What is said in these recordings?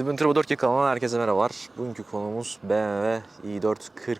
Twin Turbo 4K kanalından herkese merhabalar. Bugünkü konumuz BMW i440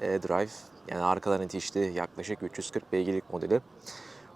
e-Drive. Yani arkadan itişli yaklaşık 340 beygirlik modeli.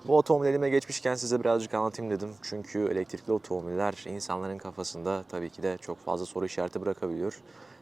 Bu otomobil elime geçmişken size birazcık anlatayım dedim. Çünkü elektrikli otomobiller insanların kafasında tabii ki de çok fazla soru işareti bırakabiliyor.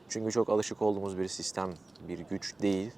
Çünkü çok alışık olduğumuz bir sistem, bir güç değil.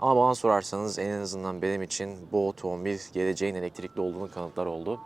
Ama bana sorarsanız en azından benim için bu otomobil geleceğin elektrikli olduğunu kanıtlar oldu.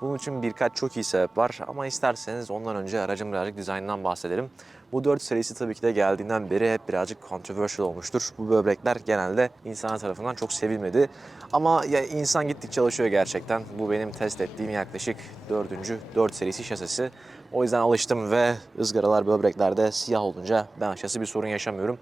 Bunun için birkaç çok iyi sebep var ama isterseniz ondan önce aracın birazcık dizaynından bahsedelim. Bu 4 serisi tabii ki de geldiğinden beri hep birazcık controversial olmuştur. Bu böbrekler genelde insanlar tarafından çok sevilmedi. Ama ya insan gittikçe alışıyor gerçekten. Bu benim test ettiğim yaklaşık 4. 4 serisi şasisi. O yüzden alıştım ve ızgaralar böbreklerde siyah olunca ben açıkçası bir sorun yaşamıyorum.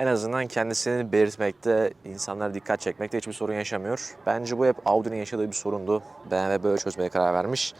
En azından kendisini belirtmekte, insanlara dikkat çekmekte hiçbir sorun yaşamıyor. Bence bu hep Audi'nin yaşadığı bir sorundu. BMW böyle çözmeye karar vermiş.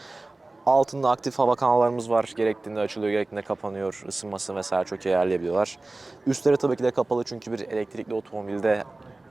Altında aktif hava kanallarımız var. Gerektiğinde açılıyor, gerektiğinde kapanıyor. Isınmasını vesaire çok iyi ayarlayabiliyorlar. Üstleri tabii ki de kapalı çünkü bir elektrikli otomobilde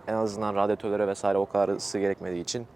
en azından radyatörlere vesaire o kadar ısı gerekmediği için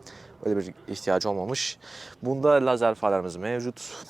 öyle bir ihtiyacı olmamış. Bunda lazer farlarımız mevcut.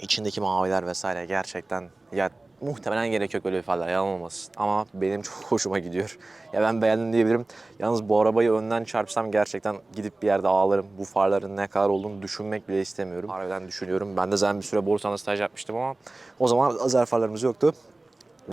İçindeki maviler vesaire gerçekten ya muhtemelen gerek yok böyle bir farlar yalan olmasın. Ama benim çok hoşuma gidiyor. Ya ben beğendim diyebilirim. Yalnız bu arabayı önden çarpsam gerçekten gidip bir yerde ağlarım. Bu farların ne kadar olduğunu düşünmek bile istemiyorum. Harbiden düşünüyorum. Ben de zaten bir süre Borusan'da staj yapmıştım ama o zaman lazer farlarımız yoktu.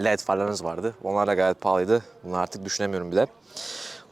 LED farlarımız vardı. Onlar da gayet pahalıydı. Bunları artık düşünemiyorum bile.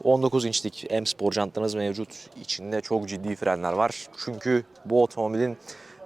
19 inçlik M Sport jantlarımız mevcut. İçinde çok ciddi frenler var. Çünkü bu otomobilin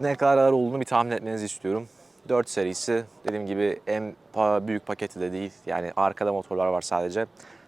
ne kadar ağır olduğunu bir tahmin etmenizi istiyorum. 4 serisi dediğim gibi en büyük paketi de değil. Yani arkada motorlar var sadece.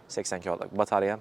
80 kW'lık batarya.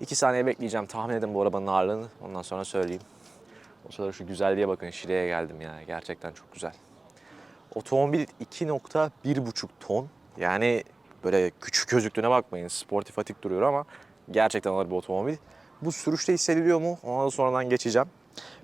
2 saniye bekleyeceğim. Tahmin edin bu arabanın ağırlığını. Ondan sonra söyleyeyim. O sırada şu güzelliğe bakın. Şile'ye geldim ya. Gerçekten çok güzel. Otomobil 2.1,5 ton. Yani böyle küçük gözüktüğüne bakmayın. Sportif atik duruyor ama gerçekten ağır bir otomobil. Bu sürüşte hissediliyor mu? Ona da sonradan geçeceğim.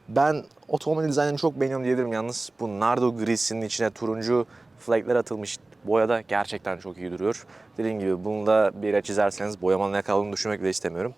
Ben otomobil dizaynını çok beğeniyorum diyebilirim yalnız. Bu Nardo grisinin içine turuncu flagler atılmış boyada gerçekten çok iyi duruyor. Dediğim gibi bunu da bir yere çizerseniz boyamanın ne kaldığını düşünmek bile istemiyorum.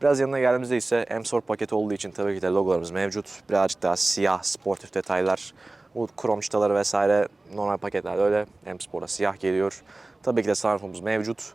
Biraz yanına geldiğimizde ise M-Sport paketi olduğu için tabii ki de logolarımız mevcut. Birazcık daha siyah, sportif detaylar, bu krom çıtaları vesaire normal paketlerde öyle. M-Sport'a siyah geliyor. Tabii ki de sunroofumuz mevcut.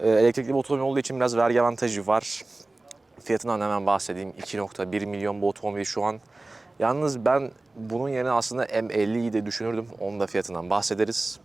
Ee, elektrikli bir otomobil olduğu için biraz vergi avantajı var. Fiyatından hemen bahsedeyim. 2.1 milyon bu otomobil şu an. Yalnız ben bunun yerine aslında M50'yi de düşünürdüm. Onun da fiyatından bahsederiz.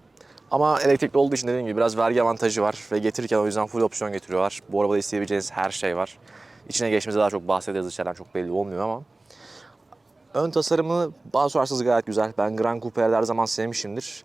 Ama elektrikli olduğu için dediğim gibi biraz vergi avantajı var ve getirirken o yüzden full opsiyon getiriyorlar. Bu arabada isteyebileceğiniz her şey var. İçine geçmemize daha çok bahsederiz dışarıdan çok belli olmuyor ama. Ön tasarımı bana sorarsanız gayet güzel. Ben Grand Coupe'leri her zaman sevmişimdir.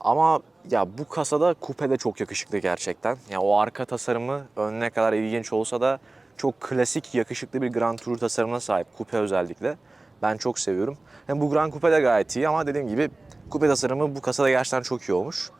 Ama ya bu kasada kupe de çok yakışıklı gerçekten. Ya o arka tasarımı önüne kadar ilginç olsa da çok klasik yakışıklı bir Grand Tour tasarımına sahip kupe özellikle. Ben çok seviyorum. Hem bu Grand Coupe de gayet iyi ama dediğim gibi kupe tasarımı bu kasada gerçekten çok iyi olmuş.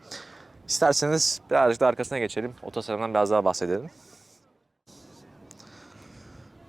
İsterseniz birazcık da arkasına geçelim. O tasarımdan biraz daha bahsedelim.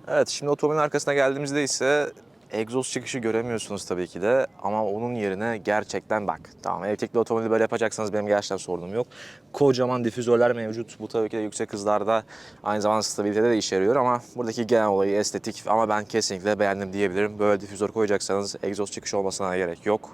Evet şimdi otomobilin arkasına geldiğimizde ise egzoz çıkışı göremiyorsunuz tabii ki de ama onun yerine gerçekten bak tamam elektrikli otomobili böyle yapacaksanız benim gerçekten sorunum yok. Kocaman difüzörler mevcut. Bu tabii ki de yüksek hızlarda aynı zamanda stabilitede de işe yarıyor ama buradaki genel olayı estetik ama ben kesinlikle beğendim diyebilirim. Böyle difüzör koyacaksanız egzoz çıkışı olmasına gerek yok.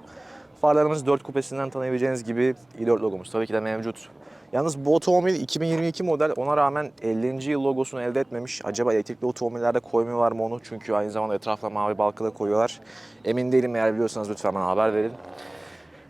Farlarımız 4 kupesinden tanıyabileceğiniz gibi i4 logomuz tabii ki de mevcut. Yalnız bu otomobil 2022 model ona rağmen 50. yıl logosunu elde etmemiş. Acaba elektrikli otomobillerde koymuyorlar mı onu? Çünkü aynı zamanda etrafına mavi balkı da koyuyorlar. Emin değilim eğer biliyorsanız lütfen bana haber verin.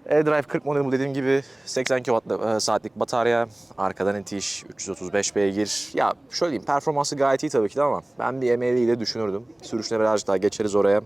E-Drive 40 modeli dediğim gibi 80 kWh saatlik batarya, arkadan itiş, 335 beygir. Ya şöyle diyeyim performansı gayet iyi tabii ki de ama ben bir M50 ile düşünürdüm. Sürüşüne birazcık daha geçeriz oraya.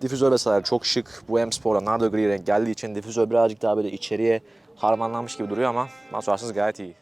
Difüzör vesaire çok şık. Bu M Sport'a Nardo Gri renk geldiği için difüzör birazcık daha böyle içeriye harmanlanmış gibi duruyor ama bana gayet iyi.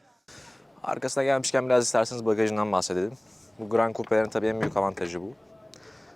Arkasına gelmişken biraz isterseniz bagajından bahsedelim. Bu Grand Coupe'lerin tabii en büyük avantajı bu.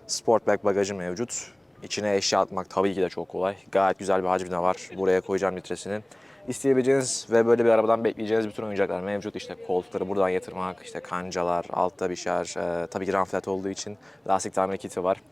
Sportback bagajı mevcut. İçine eşya atmak tabii ki de çok kolay. Gayet güzel bir hacmi de var. Buraya koyacağım litresinin. İsteyebileceğiniz ve böyle bir arabadan bekleyeceğiniz bütün oyuncaklar mevcut. İşte koltukları buradan yatırmak, işte kancalar, altta bir şarj, e, tabii ki ramflet olduğu için lastik tamir kiti var.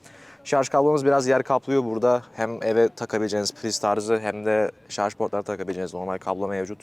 Şarj kablomuz biraz yer kaplıyor burada. Hem eve takabileceğiniz priz tarzı hem de şarj portlarına takabileceğiniz normal kablo mevcut.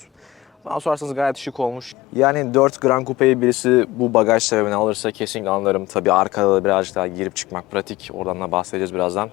Bana sorarsanız gayet şık olmuş. Yani 4 Grand Coupe'yi birisi bu bagaj sebebini alırsa kesinlikle anlarım. Tabii arkada da birazcık daha girip çıkmak pratik. Oradan da bahsedeceğiz birazdan.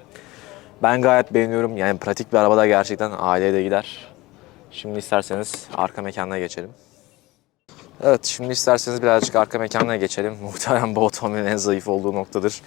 Ben gayet beğeniyorum. Yani pratik bir arabada gerçekten aileye de gider. Şimdi isterseniz arka mekanına geçelim. Evet şimdi isterseniz birazcık arka mekanına geçelim. Muhtemelen bu otomobilin en zayıf olduğu noktadır.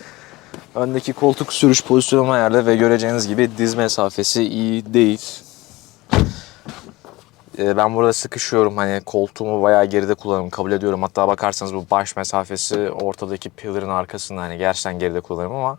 Öndeki koltuk sürüş pozisyonu ayarlı ve göreceğiniz gibi diz mesafesi iyi değil. Ee, Ben burada sıkışıyorum. Hani koltuğumu bayağı geride kullanıyorum. Kabul ediyorum. Hatta bakarsanız bu baş mesafesi ortadaki pilların arkasında hani gerçekten geride kullanıyorum ama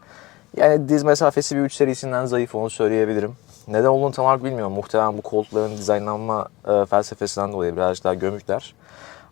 yani diz mesafesi bir 3 serisinden zayıf onu söyleyebilirim. Neden olduğunu tam olarak bilmiyorum. Muhtemelen bu koltukların dizaynlanma e, felsefesinden dolayı birazcık daha gömükler.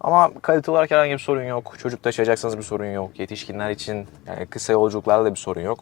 Ama kalite olarak herhangi bir sorun yok. Çocuk taşıyacaksanız bir sorun yok. Yetişkinler için yani kısa yolculuklarda da bir sorun yok.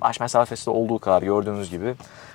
Baş mesafesi de olduğu kadar gördüğünüz gibi.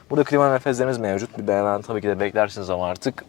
Burada klima nefeslerimiz mevcut. Bir BMW'den tabii ki de beklersiniz ama artık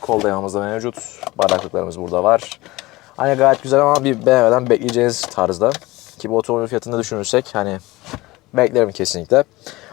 kol dayamamız da mevcut. Bardaklıklarımız burada var. Hani gayet güzel ama bir BMW'den bekleyeceğiniz tarzda. Ki bu otomobil fiyatını düşünürsek hani beklerim kesinlikle.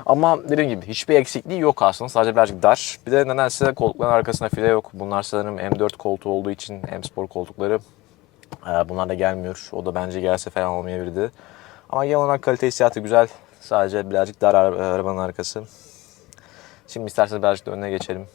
Ama dediğim gibi hiçbir eksikliği yok aslında. Sadece birazcık dar. Bir de nedense koltukların arkasında file yok. Bunlar sanırım M4 koltuğu olduğu için M Sport koltukları. Ee, Bunlar da gelmiyor. O da bence gelse falan olmayabilirdi. Ama genel olarak kalite hissiyatı güzel. Sadece birazcık dar ara- arabanın arkası. Şimdi isterseniz birazcık da önüne geçelim.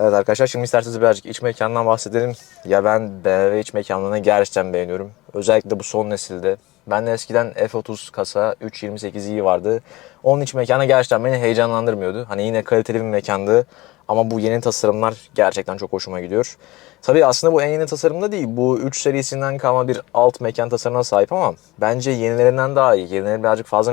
Evet arkadaşlar şimdi isterseniz birazcık iç mekandan bahsedelim. Ya ben BMW iç mekanlarını gerçekten beğeniyorum. Özellikle bu son nesilde. Ben de eskiden F30 kasa 328i vardı. Onun iç mekanı gerçekten beni heyecanlandırmıyordu. Hani yine kaliteli bir mekandı. Ama bu yeni tasarımlar gerçekten çok hoşuma gidiyor. Tabii aslında bu en yeni tasarımda değil. Bu 3 serisinden kalma bir alt mekan tasarımına sahip ama bence yenilerinden daha iyi. Yenileri birazcık fazla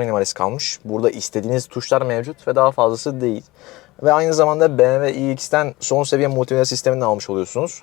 minimalist kalmış. Burada istediğiniz tuşlar mevcut ve daha fazlası değil. Ve aynı zamanda BMW iX'ten son seviye multimedya sistemini almış oluyorsunuz.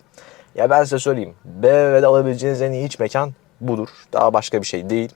Ya ben size söyleyeyim. BMW'de alabileceğiniz en iyi iç mekan budur. Daha başka bir şey değil.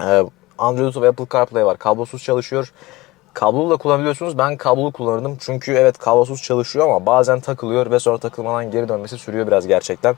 Ee, Android ve Apple CarPlay var. Kablosuz çalışıyor. Kablolu da kullanabiliyorsunuz. Ben kablolu kullanırdım. Çünkü evet kablosuz çalışıyor ama bazen takılıyor ve sonra takılmadan geri dönmesi sürüyor biraz gerçekten.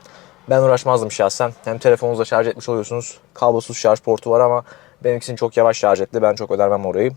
Ben uğraşmazdım şahsen. Hem telefonunuzda şarj etmiş oluyorsunuz. Kablosuz şarj portu var ama benimkisini çok yavaş şarj etti. Ben çok önermem orayı.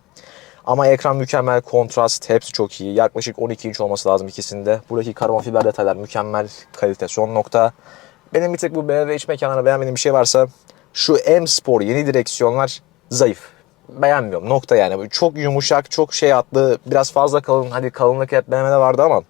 Ama ekran mükemmel, kontrast hepsi çok iyi. Yaklaşık 12 inç olması lazım ikisinde. Buradaki karbon fiber detaylar mükemmel kalite son nokta. Benim bir tek bu BMW iç mekanlarına beğenmediğim bir şey varsa şu M Sport yeni direksiyonlar zayıf. Beğenmiyorum nokta yani. Çok yumuşak, çok şey atlı, biraz fazla kalın. Hadi kalınlık hep BMW'de vardı ama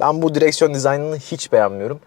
ben bu direksiyon dizaynını hiç beğenmiyorum.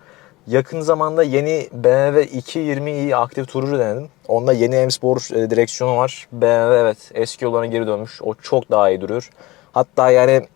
Yakın zamanda yeni BMW 220i aktif turucu denedim. Onda yeni M Sport e, direksiyonu var. BMW evet eski yollarına geri dönmüş. O çok daha iyi duruyor. Hatta yani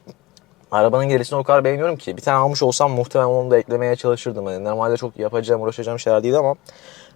arabanın gerisini o kadar beğeniyorum ki bir tane almış olsam muhtemelen onu da eklemeye çalışırdım. Yani normalde çok yapacağım, uğraşacağım şeyler değil ama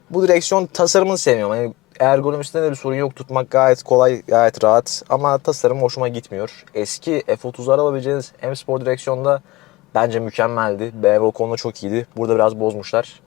bu direksiyon tasarımını sevmiyorum. Yani ergonomisinde de bir sorun yok. Tutmak gayet kolay, gayet rahat. Ama tasarım hoşuma gitmiyor. Eski F30'lar alabileceğiniz M Sport direksiyonda bence mükemmeldi. BMW o konuda çok iyiydi. Burada biraz bozmuşlar.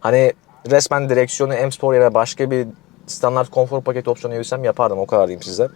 Hani resmen direksiyonu M Sport yerine başka bir standart konfor paket opsiyonu versem yapardım. O kadar diyeyim size.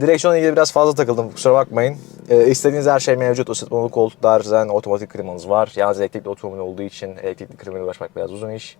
Direksiyonla ilgili biraz fazla takıldım kusura bakmayın. Ee, istediğiniz her şey mevcut. Isıtmalı koltuklar, zaten otomatik klimanız var. Yalnız elektrikli otomobil olduğu için elektrikli klimayla ulaşmak biraz uzun iş.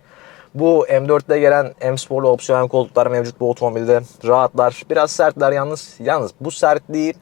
Bu M4'te gelen M Sport'lu opsiyonel koltuklar mevcut bu otomobilde. Rahatlar. Biraz sertler yalnız. Yalnız bu sertliği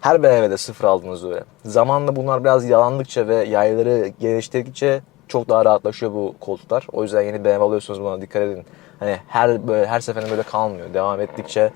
her BMW'de sıfır aldığınız üzere. Zamanla bunlar biraz yalandıkça ve yayları geliştirdikçe çok daha rahatlaşıyor bu koltuklar. O yüzden yeni BMW alıyorsunuz buna dikkat edin. Hani her böyle her seferinde böyle kalmıyor. Devam ettikçe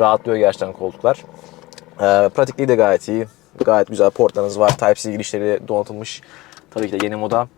rahatlıyor gerçekten koltuklar. Ee, pratikliği de gayet iyi. Gayet güzel portlarınız var. Type-C girişleri donatılmış. Tabii ki de yeni moda.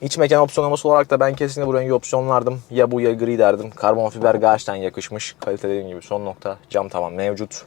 İç mekan opsiyonlaması olarak da ben kesinlikle bu rengi opsiyonlardım. Ya bu ya gri derdim. Karbon fiber gerçekten yakışmış. Kalite dediğim gibi son nokta. Cam tavan mevcut.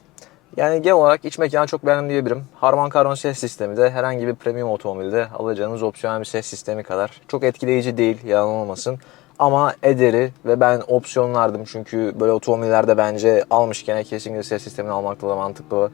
Yani genel olarak iç mekanı çok beğendim diyebilirim. Harman Kardon ses sistemi de herhangi bir premium otomobilde alacağınız opsiyonel bir ses sistemi kadar. Çok etkileyici değil yalan olmasın. Ama ederi ve ben opsiyonlardım çünkü böyle otomobillerde bence almışken kesinlikle ses sistemini almakta da mantıklı.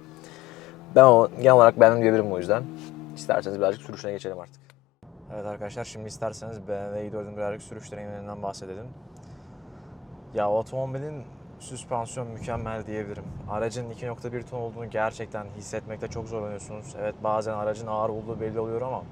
Ben o genel olarak beğendim diyebilirim o yüzden. İsterseniz birazcık sürüşüne geçelim artık. Evet arkadaşlar şimdi isterseniz BMW i4'ün birazcık sürüş deneyimlerinden bahsedelim. Ya otomobilin süspansiyon mükemmel diyebilirim. Aracın 2.1 ton olduğunu gerçekten hissetmekte çok zorlanıyorsunuz. Evet bazen aracın ağır olduğu belli oluyor ama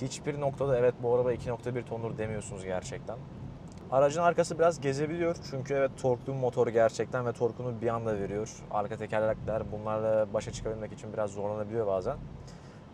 hiçbir noktada evet bu araba 2.1 tondur demiyorsunuz gerçekten. Aracın arkası biraz gezebiliyor çünkü evet torklu motor gerçekten ve torkunu bir anda veriyor. Arka tekerlekler bunlarla başa çıkabilmek için biraz zorlanabiliyor bazen.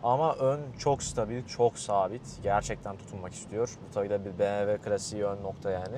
Ama ön çok stabil, çok sabit. Gerçekten tutunmak istiyor. Bu tabii de bir BMW klasiği ön nokta yani.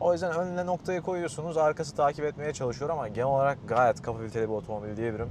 O yüzden önüne noktayı koyuyorsunuz, arkası takip etmeye çalışıyor ama genel olarak gayet kapabiliteli bir otomobil diyebilirim.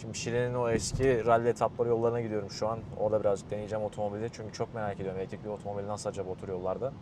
Şimdi Şile'nin o eski rally etapları yollarına gidiyorum şu an. Orada birazcık deneyeceğim otomobili. Çünkü çok merak ediyorum elektrikli otomobili nasıl acaba otur yollarda.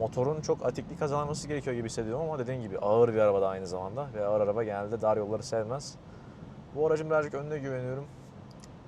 Motorun çok atiklik kazanması gerekiyor gibi hissediyorum ama dediğim gibi ağır bir araba da aynı zamanda. Ve ağır araba genelde dar yolları sevmez. Bu aracın birazcık önüne güveniyorum.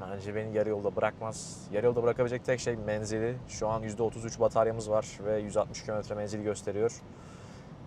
Bence beni yarı yolda bırakmaz. Yarı yolda bırakabilecek tek şey menzili. Şu an %33 bataryamız var ve 160 km menzil gösteriyor.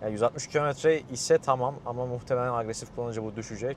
Yani 160 km ise tamam ama muhtemelen agresif kullanınca bu düşecek.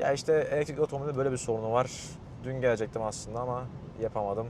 Ya işte elektrikli otomobilde böyle bir sorunu var. Dün gelecektim aslında ama yapamadım.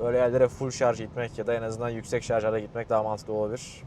Böyle yerlere full şarj gitmek ya da en azından yüksek şarjlarla gitmek daha mantıklı olabilir.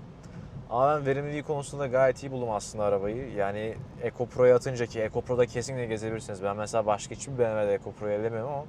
Ama ben verimliliği konusunda gayet iyi buldum aslında arabayı. Yani Eco Pro'ya atınca ki Eco Pro'da kesinlikle gezebilirsiniz. Ben mesela başka hiçbir BMW'de Eco Pro'yu ellemiyorum ama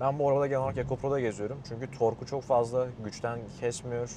ben bu arabada genel olarak Eco Pro'da geziyorum. Çünkü torku çok fazla, güçten kesmiyor.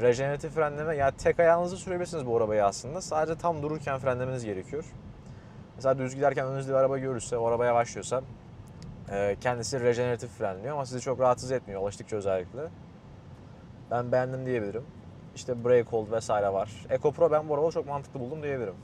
Rejeneratif frenleme, yani tek ayağınızı sürebilirsiniz bu arabayı aslında. Sadece tam dururken frenlemeniz gerekiyor. Mesela düz giderken önünüzde bir araba görürse, o araba yavaşlıyorsa kendisi rejeneratif frenliyor ama sizi çok rahatsız etmiyor alıştıkça özellikle. Ben beğendim diyebilirim. İşte brake hold vesaire var. Eco Pro ben bu arabayı çok mantıklı buldum diyebilirim.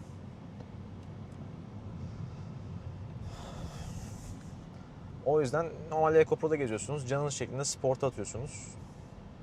O yüzden normalde Eco Pro'da geziyorsunuz. Canınız şeklinde sporta atıyorsunuz.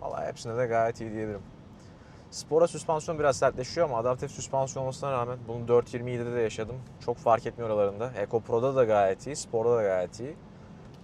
Vallahi hepsinde de gayet iyi diyebilirim. Spora süspansiyon biraz sertleşiyor ama adaptif süspansiyon olmasına rağmen bunu 427'de de yaşadım. Çok fark etmiyor oralarında. Eco Pro'da da gayet iyi, sporda da gayet iyi.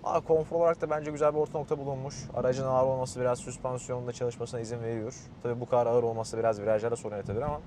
Ama konfor olarak da bence güzel bir orta nokta bulunmuş. Aracın ağır olması biraz süspansiyonda çalışmasına izin veriyor. Tabii bu kadar ağır olması biraz virajlarda sorun yaratabilir ama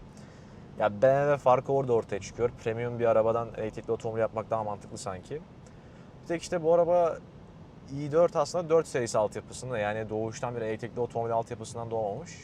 ya BMW farkı orada ortaya çıkıyor. Premium bir arabadan elektrikli otomobil yapmak daha mantıklı sanki. Bir tek işte bu araba i4 aslında 4 serisi altyapısında yani doğuştan bir elektrikli otomobil altyapısından doğmamış.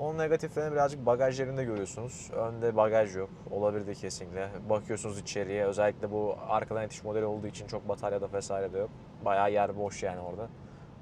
Onun negatiflerini birazcık bagaj yerinde görüyorsunuz. Önde bagaj yok. Olabilirdi kesinlikle. Bakıyorsunuz içeriye. Özellikle bu arkadan itiş modeli olduğu için çok batarya da vesaire de yok. Bayağı yer boş yani orada.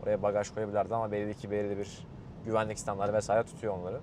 Oraya bagaj koyabilirlerdi ama belli ki belirli bir güvenlik standartları vesaire tutuyor onları.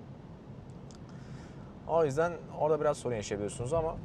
O yüzden orada biraz sorun yaşayabiliyorsunuz ama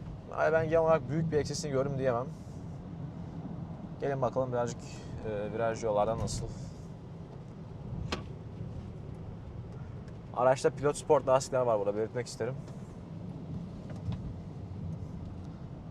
ben genel olarak büyük bir eksisini gördüm diyemem. Gelin bakalım birazcık viraj yollardan nasıl. Araçta pilot sport lastikler var burada belirtmek isterim.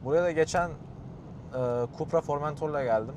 Buraya da geçen e, Cupra Formentor'la geldim.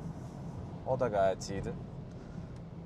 O da gayet iyiydi.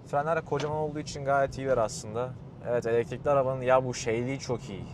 Frenler kocaman olduğu için gayet iyiler aslında. Evet elektrikli arabanın ya bu şeyliği çok iyi.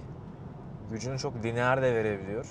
Gücünü çok lineer de verebiliyor.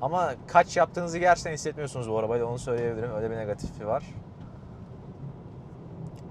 Ama kaç yaptığınızı gerçekten hissetmiyorsunuz bu arabayla onu söyleyebilirim. Öyle bir negatifi var.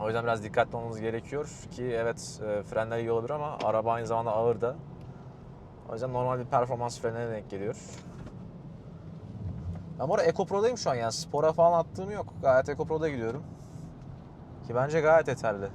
O yüzden biraz dikkatli olmanız gerekiyor ki evet e, frenler iyi olabilir ama araba aynı zamanda ağır da. O yüzden normal bir performans frenine denk geliyor. Ben bu arada Eco şu an yani spora falan attığım yok. Gayet Eco Pro'da gidiyorum. Ki bence gayet yeterli.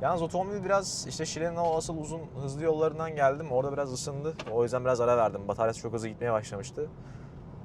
Yalnız otomobil biraz işte Şile'nin o asıl uzun hızlı yollarından geldim. Orada biraz ısındı. O yüzden biraz ara verdim. Bataryası çok hızlı gitmeye başlamıştı.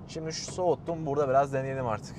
Şimdi şu soğuttum. Burada biraz deneyelim artık.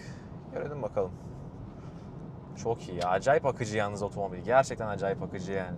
Görelim bakalım. Çok iyi ya. Acayip akıcı yalnız otomobil. Gerçekten acayip akıcı yani.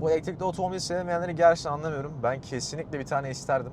Bu elektrikli otomobil sevmeyenleri gerçekten anlamıyorum. Ben kesinlikle bir tane isterdim.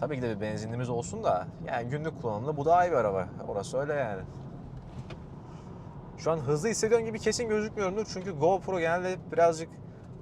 Tabii ki de bir benzinimiz olsun da yani günlük kullanımda bu daha iyi bir araba. Orası öyle yani. Şu an hızlı hissediyorum gibi kesin gözükmüyorumdur. Çünkü GoPro genelde birazcık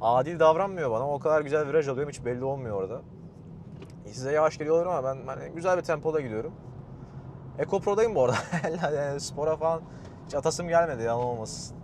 adil davranmıyor bana. O kadar güzel viraj alıyorum hiç belli olmuyor orada. Size yavaş geliyor ama ben hani güzel bir tempoda gidiyorum. Eco Pro'dayım bu arada. yani spora falan hiç atasım gelmedi yalan olmasın.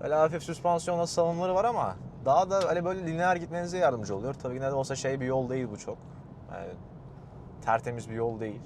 Böyle hafif süspansiyonla salınımları var ama daha da hani böyle lineer gitmenize yardımcı oluyor. Tabii yine de olsa şey bir yol değil bu çok. Yani tertemiz bir yol değil.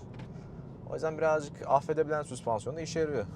O yüzden birazcık affedebilen süspansiyon da işe yarıyor.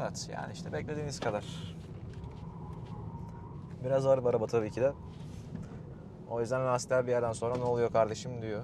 Evet yani işte beklediğiniz kadar. Biraz ağır bir araba tabii ki de. O yüzden lastikler bir yerden sonra ne oluyor kardeşim diyor.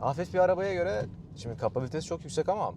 Hafif bir arabaya göre şimdi kapabilitesi çok yüksek ama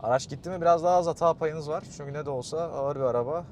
araç gitti mi biraz daha az hata payınız var. Çünkü ne de olsa ağır bir araba.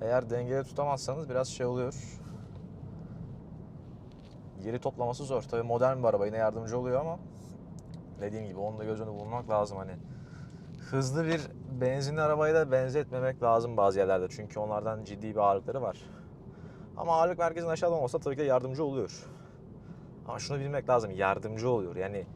Eğer dengeli tutamazsanız biraz şey oluyor. Geri toplaması zor. Tabii modern bir araba yine yardımcı oluyor ama dediğim gibi onu da göz önünde bulunmak lazım hani. Hızlı bir benzinli arabayı da benzetmemek lazım bazı yerlerde. Çünkü onlardan ciddi bir ağırlıkları var. Ama ağırlık merkezinin aşağıda olmasa tabii ki de yardımcı oluyor. Ama şunu bilmek lazım. Yardımcı oluyor. Yani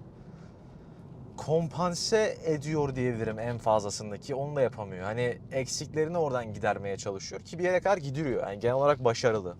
kompanse ediyor diyebilirim en fazlasındaki. Onu da yapamıyor. Hani eksiklerini oradan gidermeye çalışıyor ki bir yere kadar gidiriyor. Yani genel olarak başarılı.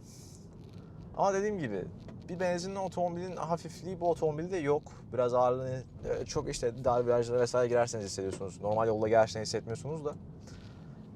Ama dediğim gibi bir benzinli otomobilin hafifliği bu otomobilde yok. Biraz ağırlığını e, çok işte dar virajlara vesaire girerseniz hissediyorsunuz. Normal yolda gerçekten hissetmiyorsunuz da.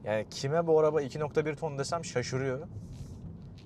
Yani kime bu araba 2.1 ton desem şaşırıyor.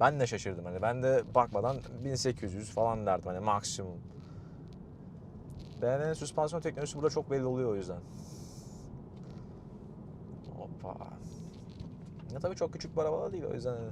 Ben de şaşırdım hani. Ben de bakmadan 1800 falan derdim hani maksimum. BMW'nin süspansiyon teknolojisi burada çok belli oluyor o yüzden. Hoppa. Ya tabii çok küçük bir araba da değil o yüzden hani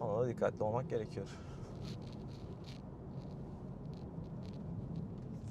ona da dikkatli olmak gerekiyor.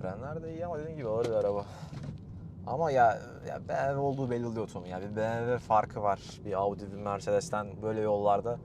Frenler de iyi ama dediğim gibi ağır bir araba. Ama ya, ya BMW olduğu belli oluyor otomobil. Yani bir BMW farkı var. Bir Audi, bir Mercedes'ten böyle yollarda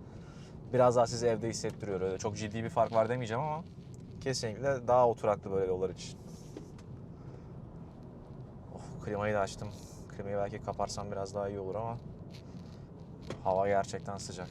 biraz daha sizi evde hissettiriyor. Öyle çok ciddi bir fark var demeyeceğim ama kesinlikle daha oturaklı böyle yollar için. Oh, klimayı da açtım. Klimayı belki kaparsam biraz daha iyi olur ama hava gerçekten sıcak.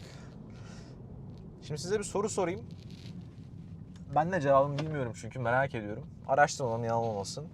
Şimdi size bir soru sorayım. Ben de cevabını bilmiyorum çünkü merak ediyorum. Araştırmam yalan olmasın.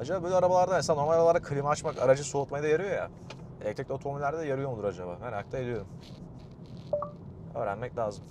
Acaba böyle arabalarda mesela normal arabalarda klima açmak aracı soğutmaya da yarıyor ya. Elektrikli otomobillerde de yarıyor mudur acaba? Merak da ediyorum. Öğrenmek lazım.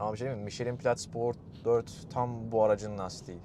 Ama bir şey mi? Michelin Plat Sport 4 tam bu aracın lastiği.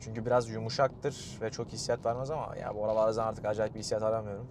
Çünkü biraz yumuşaktır ve çok hissiyat vermez ama ya bu arabalardan artık acayip bir hissiyat aramıyorum.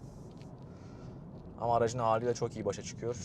Ama aracın ağırlığıyla çok iyi başa çıkıyor.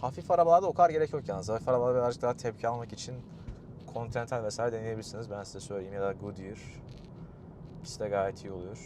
Hafif arabalarda o kadar gerek yok yalnız. Hafif arabalarda birazcık daha tepki almak için Continental vesaire deneyebilirsiniz. Ben size söyleyeyim ya da Goodyear. İkisi de gayet iyi oluyor.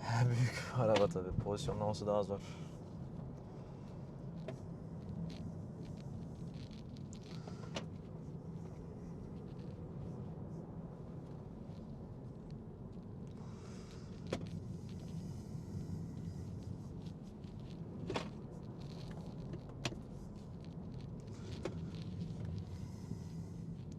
Büyük araba tabii. Pozisyonlaması daha zor.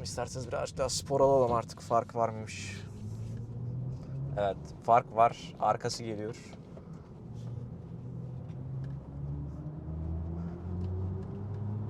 Bakalım isterseniz birazcık daha spor alalım artık. Fark var mıymış? Evet, fark var. Arkası geliyor.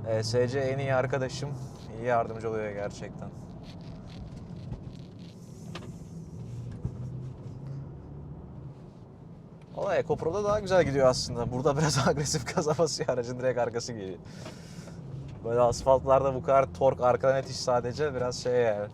ESC en iyi arkadaşım. İyi yardımcı oluyor gerçekten. Valla EcoPro'da daha güzel gidiyor aslında. Burada biraz agresif gaza basıyor aracın direkt arkası geliyor. Böyle asfaltlarda bu kadar tork arkadan itiş sadece biraz şey yani.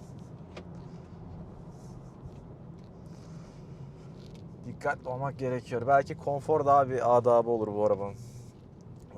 Dikkatli olmak gerekiyor. Belki konfor daha bir adabı olur bu arabanın.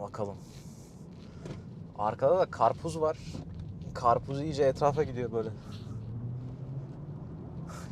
Bakalım. Arkada da karpuz var. Karpuz iyice etrafa gidiyor böyle.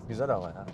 Güzel ama ya.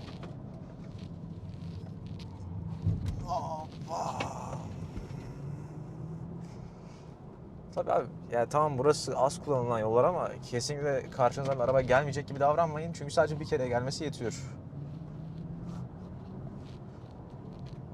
Tabii abi yani tamam burası az kullanılan yollar ama kesinlikle karşınıza bir araba gelmeyecek gibi davranmayın. Çünkü sadece bir kere gelmesi yetiyor.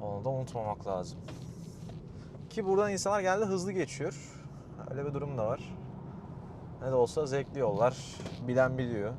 Onu da unutmamak lazım. Ki buradan insanlar genelde hızlı geçiyor. Öyle bir durum da var. Ne de olsa zevkli yollar. Bilen biliyor.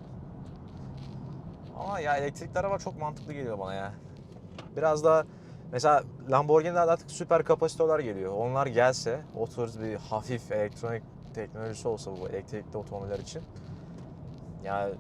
Ama ya elektrikli araba çok mantıklı geliyor bana ya. Biraz daha mesela Lamborghini'lerde artık süper kapasitörler geliyor. Onlar gelse o tarz bir hafif elektronik teknolojisi olsa bu elektrikli otomobiller için yani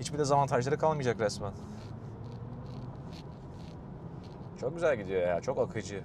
hiçbir dezavantajları kalmayacak resmen. Çok güzel gidiyor ya. Çok akıcı.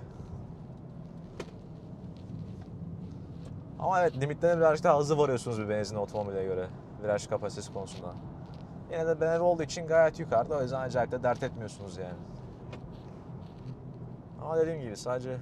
Ama evet limitlerine birazcık daha hızlı varıyorsunuz bir benzinli otomobile göre. Viraj kapasitesi konusunda. Yine de BMW olduğu için gayet yukarıda. O yüzden acayip de dert etmiyorsunuz yani. Ama dediğim gibi sadece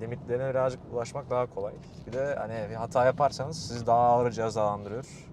limitlerine birazcık ulaşmak daha kolay. Bir de hani bir hata yaparsanız sizi daha ağır cezalandırıyor.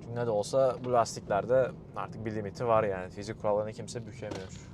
Çünkü ne de olsa bu lastiklerde artık bir limiti var yani. Fizik kurallarını kimse bükemiyor.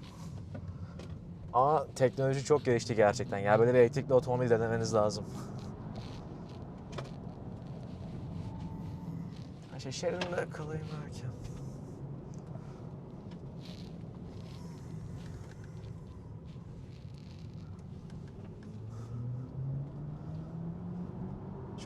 Ama teknoloji çok gelişti gerçekten. Ya böyle bir elektrikli otomobil denemeniz lazım. Ha, şeridinde kalayım belki.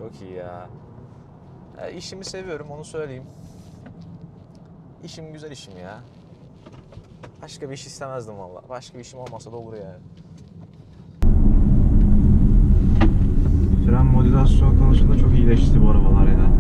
Çok iyi ya. ya işimi seviyorum onu söyleyeyim. İşim güzel işim ya. Başka bir iş istemezdim valla. Başka bir işim olmasa da olur yani. Fren modülasyon konusunda çok iyileşti bu arabalar ya.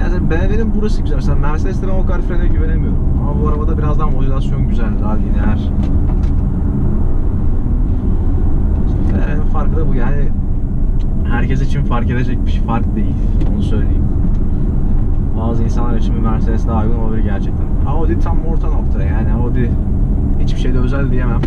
Yani BMW'nin burası güzel. Mesela Mercedes'te ben o kadar frene güvenemiyorum. Ama bu arabada biraz daha modülasyon güzel, daha lineer. BMW'nin farkı da bu yani herkes için fark edecek bir şey fark değil. Onu söyleyeyim. Bazı insanlar için bir Mercedes daha uygun olabilir gerçekten. Audi tam orta nokta yani Audi hiçbir şeyde özel diyemem.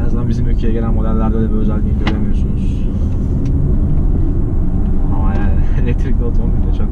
En azından bizim ülkeye gelen modellerde öyle bir özelliği göremiyorsunuz. Ama yani elektrikli otomobil de çok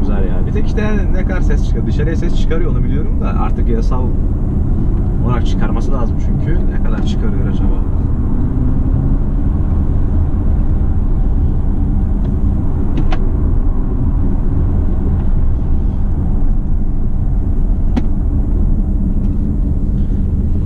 güzel ya. Bir tek işte ne kadar ses çıkıyor. Dışarıya ses çıkarıyor onu biliyorum da artık yasal olarak çıkarması lazım çünkü. Ne kadar çıkarıyor acaba?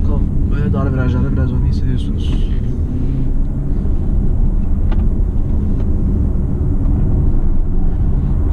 Bakalım böyle dar virajlarda biraz onu hissediyorsunuz.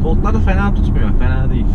Koltuklar da fena tutmuyor. Fena değil.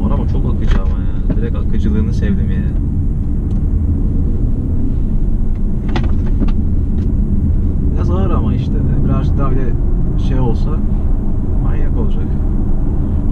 Bu araba çok akıcı ama ya. Direkt akıcılığını sevdim ya. Biraz ağır ama işte. Birazcık daha bile şey olsa manyak olacak.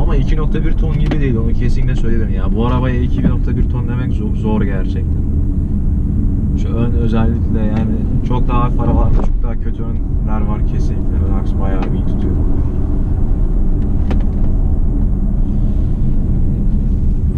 Ama 2.1 ton gibi değil söylerim ya. Bu arabaya 2.1 ton demek çok zor gerçekten. Şu ön özellikle yani çok daha hafif arabalarda çok daha kötü önler var kesinlikle. Ön aks bayağı iyi tutuyor.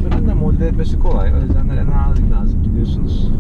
Fren de model etmesi kolay. O yüzden de nazik nazik gidiyorsunuz.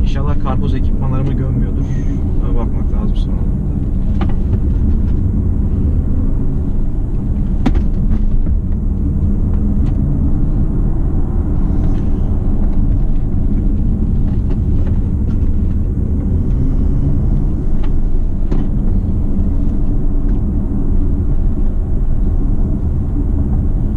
İnşallah karpuz ekipmanlarımı gömmüyordur. Ona bakmak lazım sonra.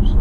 Güzel.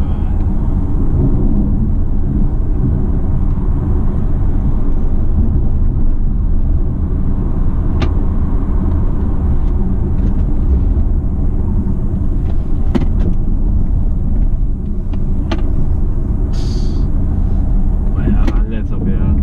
Bayağı ralli tabii ya.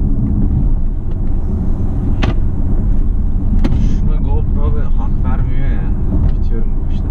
Şuna GoPro bir hak vermiyor ya. Bitiyorum bu işte.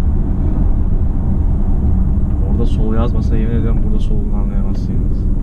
Orada sol yazmasa yemin ediyorum burada solunu anlayamazsınız.